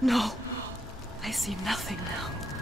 No. I see nothing now.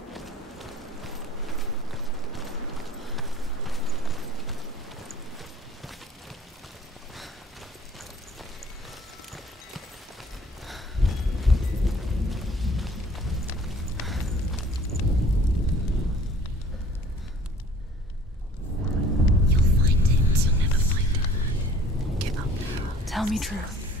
Tell me, Druth.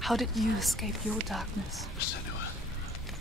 How did you escape your darkness? Senua,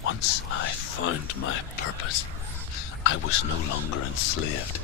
once I found my purpose, I was no longer enslaved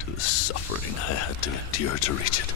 to the suffering I had to endure to reach it.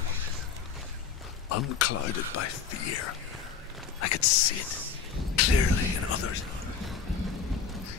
Unclouded by fear, I could see it clearly in others.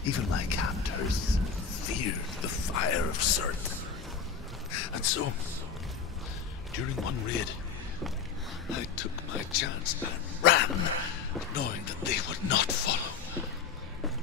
Even my captors feared the fire of Surt. And so, during one raid, and ran, knowing that they would not follow.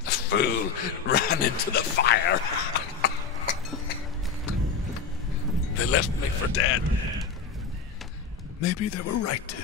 The fool ran into the fire. they left me for dead. Maybe they were right.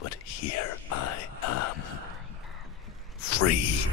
But here I am. Free.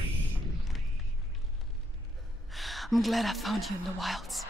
I'm glad I found you in the wilds.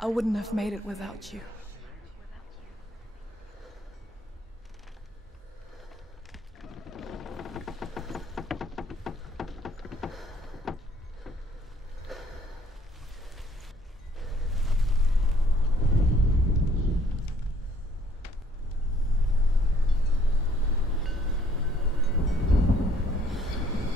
I wouldn't have made it without you.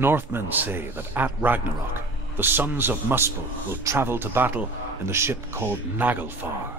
Northmen say that at Ragnarok, the sons of Muspel will travel to battle in the ship called Naglfar,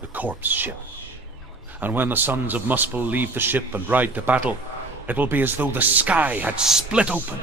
the corpse ship. And when the sons of Muspel leave the ship and ride to battle, it will be as though the sky had split open,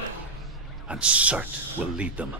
and Surt will lead them.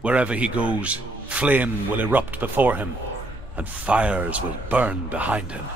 Wherever he goes, flame will erupt before him, and fires will burn behind him.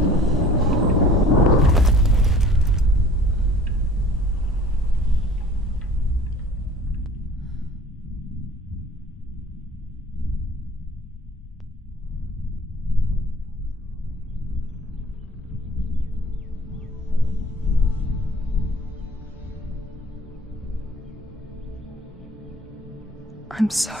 sorry.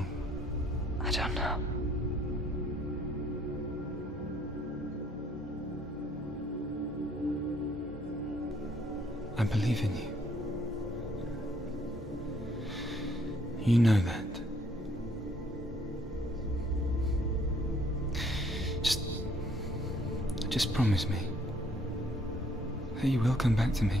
to me.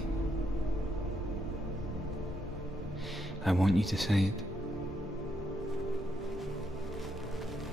I want you to say it.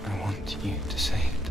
I want you to say it.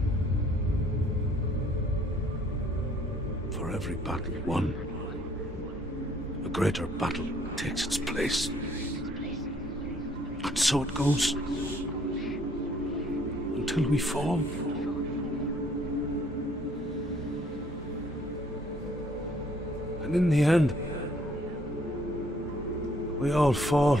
Fall.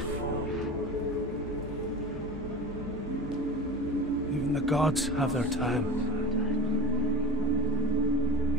Even the gods have their time.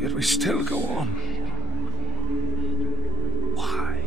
Yet we still go on. Why?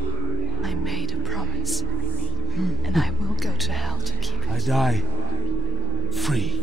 I made a promise. And I will go to hell to keep it. I die free,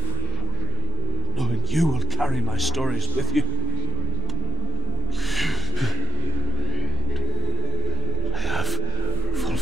knowing you will carry my stories with you.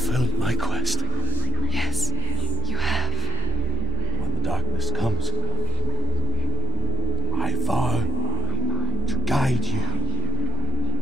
Fulfilled my quest. Yes, you have. When the darkness comes, I vow to guide you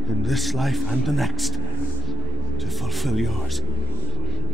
in this life and the next to fulfill yours.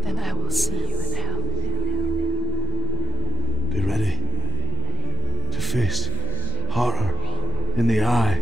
Then I will see you in hell. Be ready to face horror in the eye,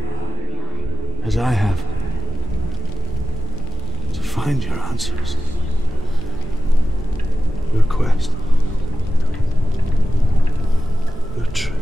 as I have. To find your answers. Your quest. Your.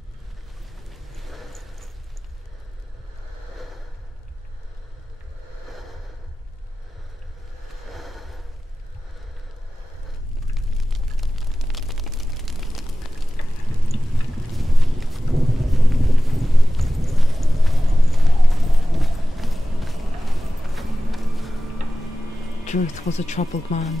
Druth was a troubled man.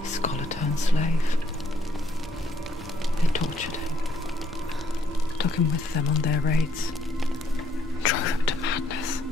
A scholar turned slave. They tortured him. Took him with them on their raids. Drove him to madness.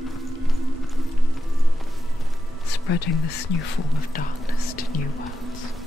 Spreading this new form of darkness to new worlds.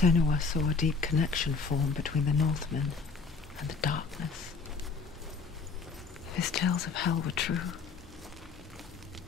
Senua saw a deep connection form between the Northmen and the darkness. If his tales of hell were true,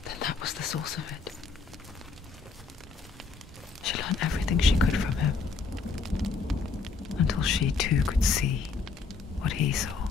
then that was the source of it. She learned everything she could from him, until she too could see what he saw.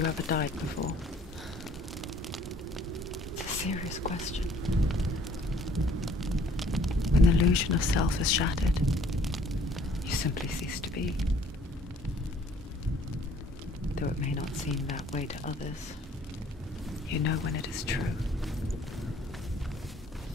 You ever died before? It's a serious question. When the illusion of self is shattered, you simply cease to be. Though it may not seem that way to others, you know when it is true.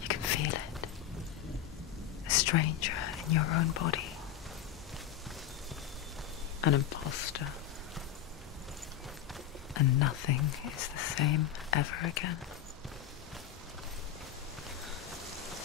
You can feel it. A stranger in your own body. An imposter. And nothing is the same ever again.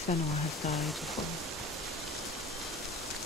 Senua has died before.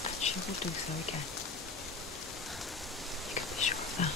And she will do so again. You can be sure of that.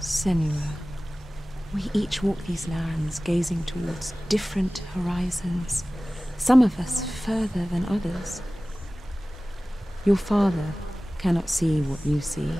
Senua, we each walk these lands gazing towards different horizons, some of us further than others. Your father cannot see what you see,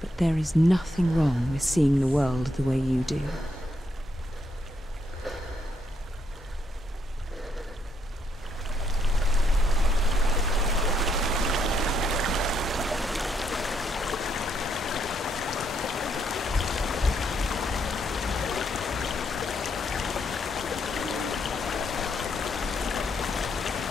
but there is nothing wrong with seeing the world the way you do.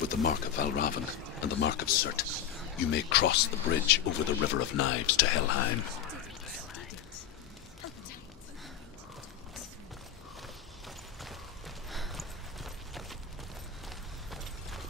With the mark of Valravn and the mark of Surt, you may cross the bridge over the River of Knives to Helheim.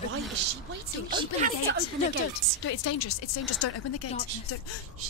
Why is she waiting? She open has the to gate. open no, the don't. No, it's dangerous. It's dangerous. Don't open the gate. Darkness. Don't. She's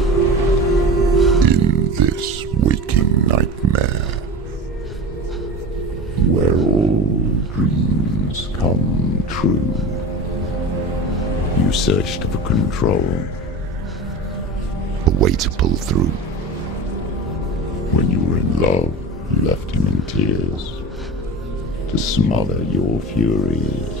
Furies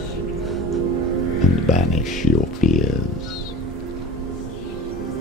and banish your fears.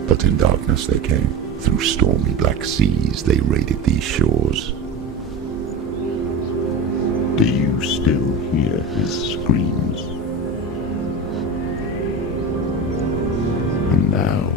But in darkness they came. Through stormy black seas they raided these shores. Do you still hear his screams? And now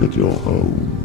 that you're home,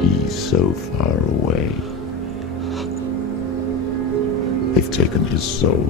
he's so far away. They've taken his soul.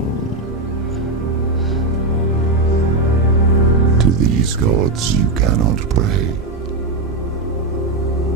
To these gods you cannot pray.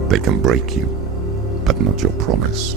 They can break you, but not your promise.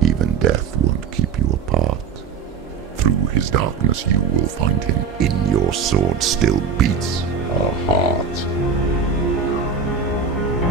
Even death won't keep you apart. Through his darkness you will find him. In your sword still beats a heart.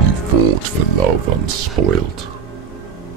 You fought for love unspoilt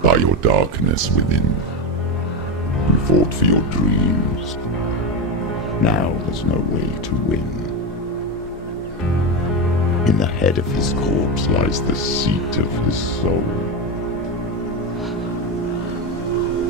by your darkness within. Fought for your dreams. Now there's no way to win. In the head of his corpse lies the seat of his soul.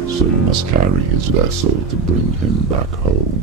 So you must carry his vessel to bring him back home.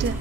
You did,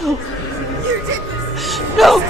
you did this. No.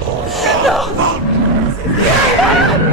Fault. They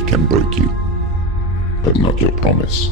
can break you, but not your promise.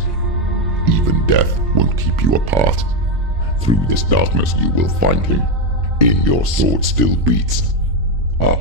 Even death won't keep you apart. Through this darkness you will find him. In your sword still beats The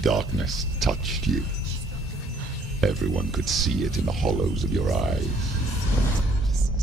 darkness touched you. Everyone could see it in the hollows of your eyes.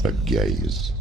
A gaze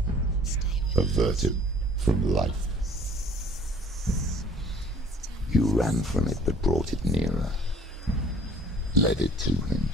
averted from life. You ran from it but brought it nearer. Led it to him.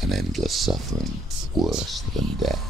An endless suffering worse than death.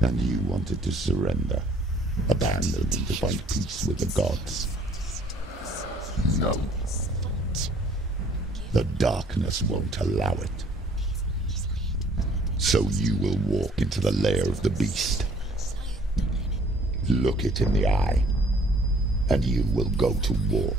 And you wanted to surrender. Abandon and to find peace with the gods. No. The darkness won't allow it. So you will walk into the lair of the beast. Look it in the eye, and you will go to war.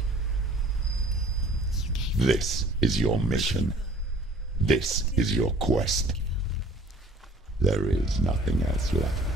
This is your mission. This is your quest. There is nothing else left.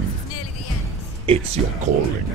Reason. It's your calling.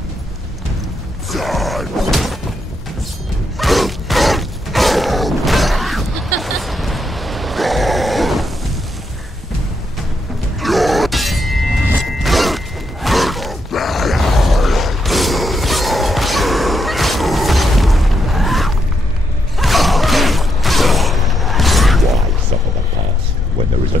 Is a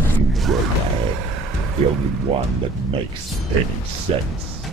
ahead? The only one that makes any sense.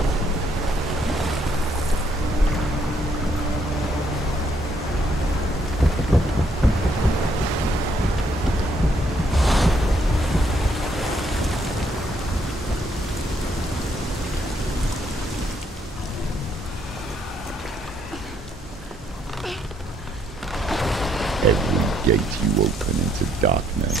Gate you open into darkness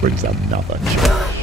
brings another change.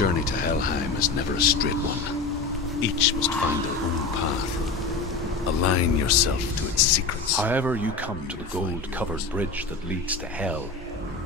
Journey to Helheim is never a straight one. Each must find their own path. Align yourself to its secrets. However you come to the gold-covered bridge that leads to Hell,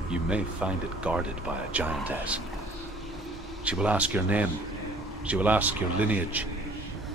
you may find it guarded by a giantess. She will ask your name. She will ask your lineage.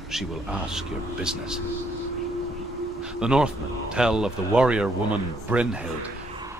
She will ask your business. The Northmen tell of the warrior woman Brynhild,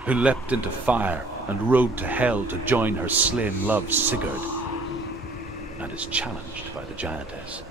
who leapt into fire and rode to Hell to join her slain love Sigurd, is challenged by the giantess.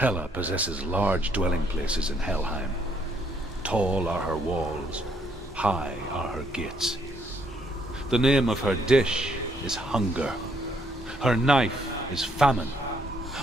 Hela possesses large dwelling places in Helheim. Tall are her walls, high are her gates. The name of her dish is hunger. Her knife is famine.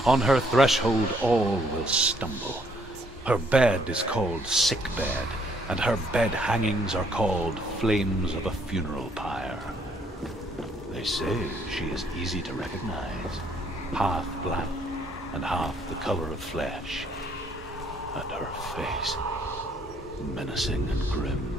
On her threshold all will stumble. Her bed is called sick bed, and her bed hangings are called flames of a funeral pyre. They say she is easy to recognize, half black and half the color of flesh, and her face menacing and grim.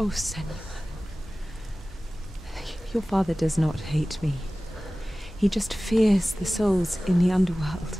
Oh, Senua. Your father does not hate me. He just fears the souls in the underworld.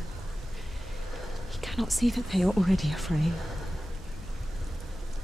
He cannot see that they are already afraid.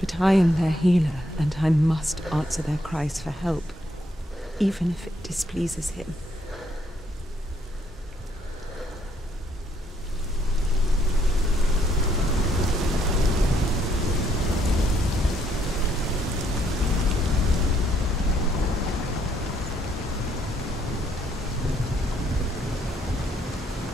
But I am their healer, and I must answer their cries for help, even if it displeases him.